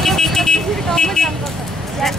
गाँव में चालू करता है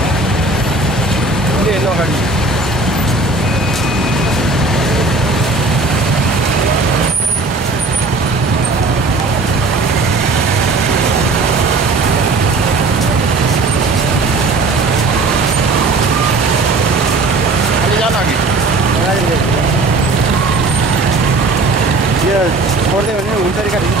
यो छोड्दै भने हुन्छ दिन्छ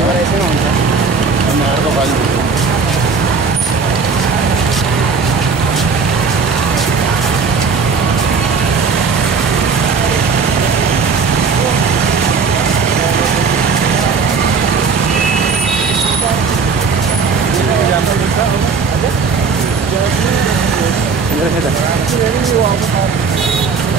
एउटा यसैमा हुन्छ अनि अर्को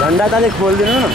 झंडा ताले खोल दिन ना।